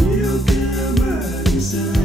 You give me